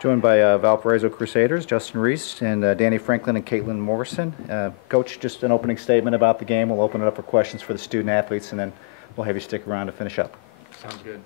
Joined by uh, Valparaiso Crusaders, Justin Reese, and uh, Danny Franklin and Caitlin Morrison. Uh, Coach, just an opening statement about the game. We'll open it up for questions for the student athletes, and then we'll have you stick around to finish up. Sounds good.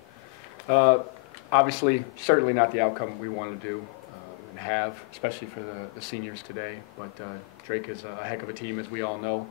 Uh, Obviously, certainly not the outcome we want to do um, and have, especially for the the seniors today, but uh, Drake is a heck of a team, as we all know.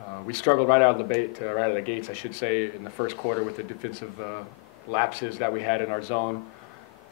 Uh, We struggled right out of the bait, right out of the gates, I should say, in the first quarter with the defensive lapses that we had in our zone.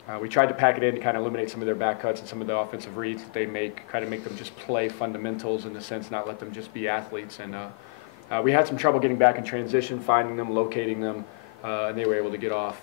Uh, We tried to pack it in to kind of eliminate some of their back cuts and some of the offensive reads that they make, kind of make them just play fundamentals in the sense, not let them just be athletes. And uh, uh, we had some trouble getting back in transition, finding them, locating them, uh, and they were able to get off.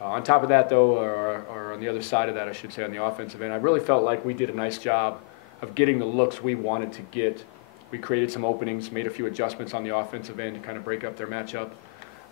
Uh, on top of that, though, or, or on the other side of that, I should say, on the offensive end, I really felt like we did a nice job of getting the looks we wanted to get. We created some openings, made a few adjustments on the offensive end to kind of break up their matchup.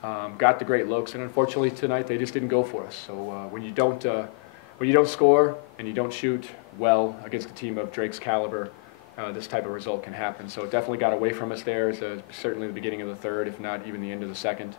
Um, got the great looks, and unfortunately tonight they just didn't go for us. So uh, when you don't uh, when you don't score and you don't shoot well against a team of Drake's caliber, uh, this type of result can happen. So it definitely got away from us there. It's, certainly the beginning of the third, if not even the end of the second.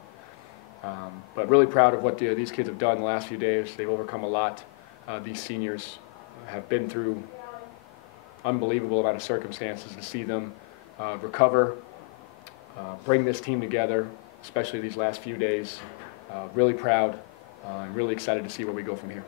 Um, but really proud of what the, these kids have done the last few days. They've overcome a lot. Uh, these seniors have been through unbelievable amount of circumstances to see them uh, recover, uh, bring this team together, especially these last few days. Uh, really proud uh, and really excited to see where we go from here.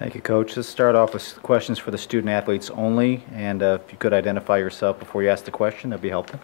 Thank you, Coach. Let's start off with questions for the student athletes only, and uh, if you could identify yourself before you ask the question, that'd be helpful.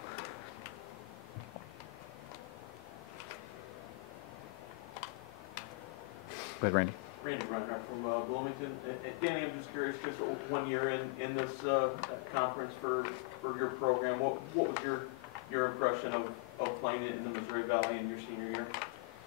Go ahead, Randy. Randy Reinhardt from uh, Bloomington. And- and Danny, I'm just curious, just one year in, in this uh, conference for, for your program, what, what was your, your impression of, of playing it in the Missouri Valley in your senior year?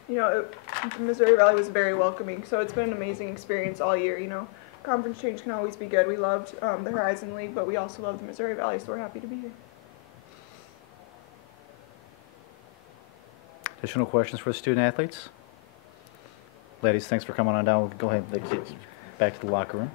you know, it, Missouri Valley was very welcoming, so it's been an amazing experience all year. You know, conference change can always be good. We loved um, the Horizon League, but we also love the Missouri Valley, so we're happy to be here. Additional questions for the student athletes? Ladies, thanks for coming on down. We'll Go ahead, let's get back to the locker room.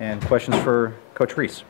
And questions for Coach Reese?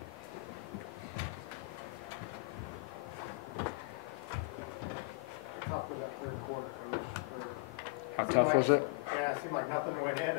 tough was that third quarter, Coach? Or- How tough like- was it? Yeah, it seemed like nothing went in and,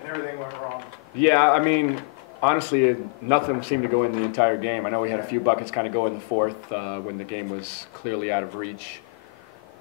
and everything went wrong. Yeah, I mean, honestly, it- nothing seemed to go in the entire game. I know we had a few buckets kind of go in the fourth uh, when the game was clearly out of reach.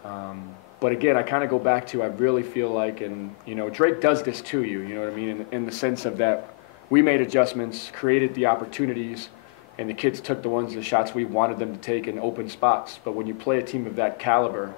Um, but again, I kind of go back to I really feel like, and you know, Drake does this to you. You know what I mean? In, in the sense of that, we made adjustments, created the opportunities, and the kids took the ones, the shots we wanted them to take in open spots. But when you play a team of that caliber,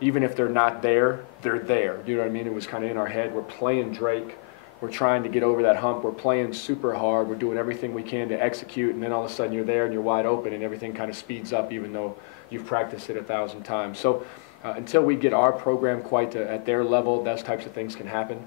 even if they're not there, they're there. You know what I mean? It was kind of in our head. We're playing Drake. We're trying to get over that hump. We're playing super hard. We're doing everything we can to execute, and then all of a sudden you're there and you're wide open, and everything kind of speeds up, even though you've practiced it a thousand times. So uh, until we get our program quite to, at their level, those types of things can happen.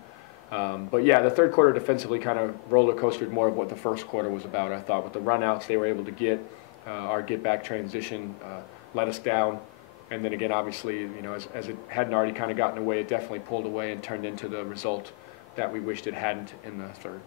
Um, but yeah, the third quarter defensively kind of roller coastered more of what the first quarter was about. I thought with the runouts they were able to get, uh, our get back transition uh, let us down. And then again, obviously, you know, as, as it hadn't already kind of gotten away, it definitely pulled away and turned into the result that we wished it hadn't in the third.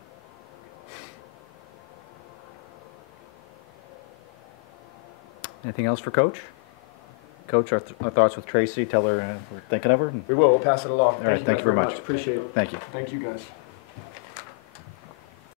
Anything else for Coach? Coach, our, th- our thoughts with Tracey, tell her uh, we're thinking of her. We will. We'll pass it along. right, thank you very much. Appreciate it. Thank you. Thank you, guys.